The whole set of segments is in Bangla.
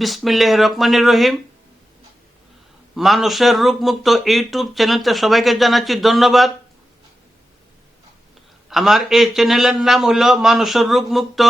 বিসমিল্লাহ রহমানির রহিম। মানুষের রূপমুক্ত ইউটিউব চ্যানেলতে সবাইকে জানাচ্ছি ধন্যবাদ। আমার এই চ্যানেলের নাম হলো মানুষের রূপমুক্ত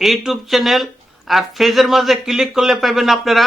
ইউটিউব চ্যানেল। আর ফেজের মাঝে ক্লিক করলে পাবেন আপনারা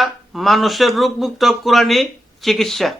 মানুষের রূপমুক্ত কোরআনী চিকিৎসা।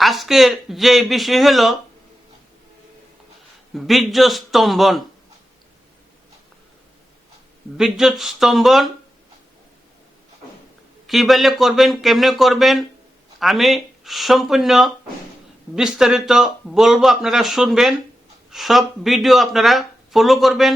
আজকের যে বিষয় হলো বীর্য স্তম্ভন বীর্য স্তম্ভন কি বেলে করবেন, কেমনে করবেন, আমি সম্পূর্ণ বিস্তারিত বলব, আপনারা শুনবেন, সব ভিডিও আপনারা ফলো করবেন,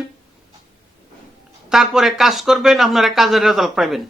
তারপরে কাজ করবেন, আপনারা কাজের রেজাল্ট পাবেন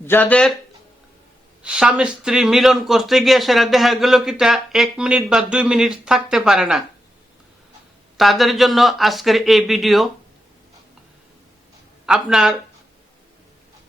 যাদের স্বামী স্ত্রী মিলন করতে গিয়ে সেটা দেখা গেল কি তা এক মিনিট বা দুই মিনিট থাকতে পারে না। তাদের জন্য আজকের এই ভিডিও। আপনার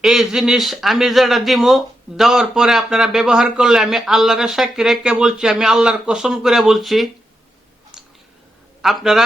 এই জিনিস আমি যেটা দিমু, দেওয়ার পরে আপনারা ব্যবহার করলে আমি আল্লাহর সাক্ষী রেখে বলছি, আমি আল্লাহর কসম করে বলছি, আপনারা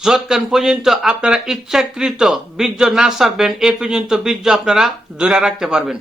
যতক্ষণ পর্যন্ত আপনারা ইচ্ছাকৃত বীর্য না সারবেন, এ পর্যন্ত বীর্য আপনারা ধরে রাখতে পারবেন।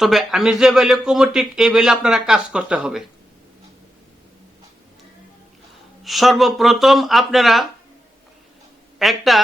তবে আমি যে বেলে কুমুটিক এই বেলে আপনারা কাজ করতে হবে। সর্বপ্রথম আপনারা একটা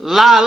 লাল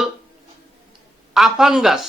আফাং গাছ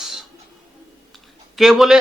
কে বলে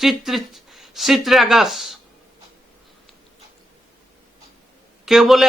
চিত্রি গাছ কেউ বলে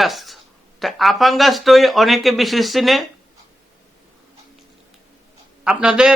গাছ তা অনেকে বেশি চিনে। আপনাদের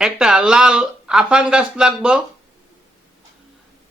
একটা লাল আফাং গাছ লাগবো,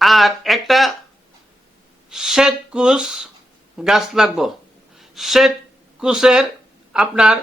আর একটা শ্বেত কুশ গাছ লাগবো। শ্বেত কুশের আপনার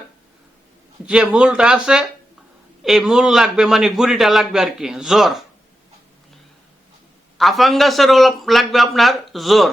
যে মূলটা আছে, এই মূল লাগবে মানে গুড়িটা লাগবে আর কি, জ্বর। আফাং গাছেরও লাগবে আপনার জ্বর।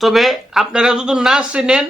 তবে আপনারা যদি না চিনেন,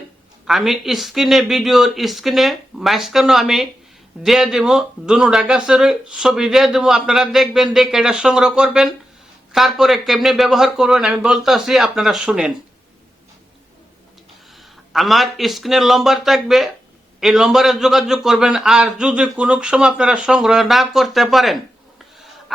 আমি স্ক্রিনে, ভিডিওর স্ক্রিনে মাঝখানেও আমি দিয়ে দিব দুটা গাছের ছবি দিয়ে দিব আপনারা দেখবেন, দেখে এটা সংগ্রহ করবেন। তারপরে কেমনি ব্যবহার করবেন আমি বলতেছি, আপনারা শুনেন। আমার স্ক্রিনের নম্বর থাকবে, এই নম্বরে যোগাযোগ করবেন। আর যদি কোনো সময় আপনারা সংগ্রহ না করতে পারেন,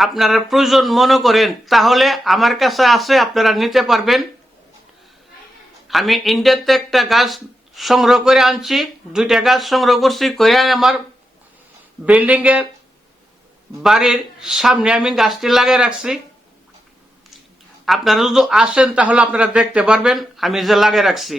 আপনারা প্রয়োজন মনে করেন, তাহলে আমার কাছে আছে, আপনারা নিতে পারবেন। আমি ইন্ডিয়াতে একটা গাছ সংগ্রহ করে আনছি, দুইটা গাছ সংগ্রহ করছি, করে আমার বিল্ডিং এর বাড়ির সামনে আমি গাছটি লাগিয়ে রাখছি। আপনারা যদি আসেন তাহলে আপনারা দেখতে পারবেন আমি যে লাগিয়ে রাখছি।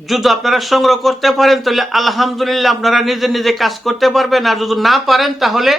যদি আপনারা সংগ্রহ করতে পারেন তাহলে আলহামদুলিল্লাহ আপনারা নিজে নিজে কাজ করতে পারবেন। আর যদি না পারেন তাহলে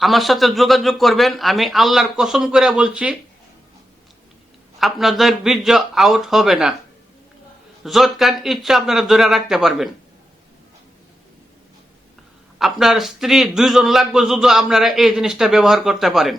আমার সাথে যোগাযোগ করবেন। আমি আল্লাহর কসম করে বলছি, আপনাদের বীর্য আউট হবে না। যৎকান ইচ্ছা আপনারা ধরে রাখতে পারবেন। আপনার স্ত্রী দুইজন লাগবে যদি আপনারা এই জিনিসটা ব্যবহার করতে পারেন।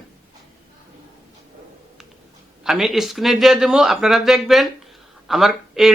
আমি স্ক্রিনে দিয়ে দেবো আপনারা দেখবেন। আমার এই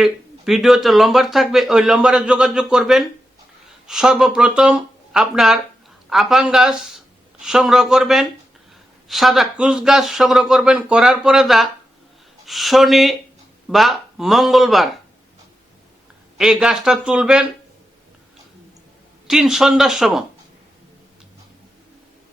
ভিডিওতে লম্বার থাকবে, ওই লম্বারে যোগাযোগ করবেন। সর্বপ্রথম আপনার আপাং গাছ সংগ্রহ করবেন, সাদা কুচ গাছ সংগ্রহ করবেন, করার পরে দা শনি বা মঙ্গলবার এই গাছটা তুলবেন তিন সন্ধ্যার সময়।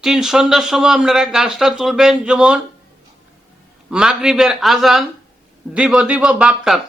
তিন সন্ধ্যার সময় আপনারা গাছটা তুলবেন, যেমন মাগরিবের আজান, দিব দিব বাপটাত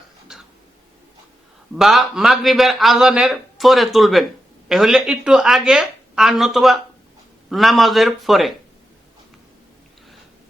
বা মাগরিবের আজানের পরে তুলবেন। এ হলে একটু আগে আর নতুবা নামাজের পরে।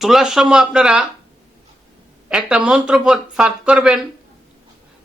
তোলার সময় আপনারা একটা মন্ত্র পাঠ করবেন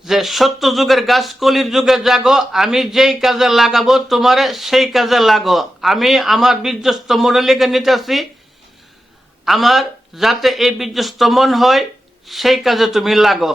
যে সত্য যুগের গাছ কলির যুগে জাগো, আমি যেই কাজে লাগাবো, তোমারে সেই কাজে লাগো। আমি আমার বীর্যস্ত মনোলিকে নিতেছি। আমার যাতে এই বীর্যস্ত মন হয়, সেই কাজে তুমি লাগো।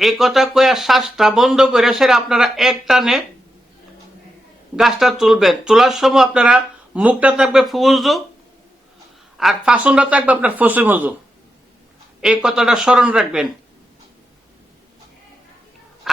এই কথা কয়ে শ্বাসটা বন্ধ করে সেটা আপনারা এক টানে গাছটা তুলবেন। তোলার সময় আপনারা মুখটা থাকবে ফুজু আর ফাসনটা থাকবে আপনার ফসি মজু এই কথাটা স্মরণ রাখবেন।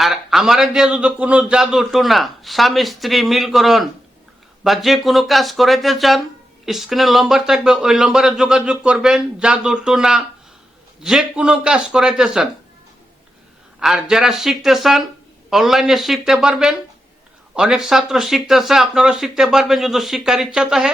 আর আমার দিয়ে যদি কোনো জাদু টোনা স্বামী, স্ত্রী মিলকরণ বা যে কোনো কাজ করাইতে চান, স্ক্রিনে নম্বর থাকবে, ওই নম্বরে যোগাযোগ করবেন, জাদু টুনা যে কোনো কাজ করাইতে চান। আর যারা শিখতে চান, অনলাইনে শিখতে পারবেন। অনেক ছাত্র শিখতেছে আপনারাও শিখতে পারবেন, যদি শিক্ষার ইচ্ছা থাকে,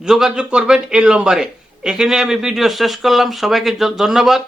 যোগাযোগ করবেন এই নম্বরে। এখানে আমি ভিডিও শেষ করলাম, সবাইকে ধন্যবাদ।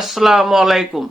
আসসালামু আলাইকুম।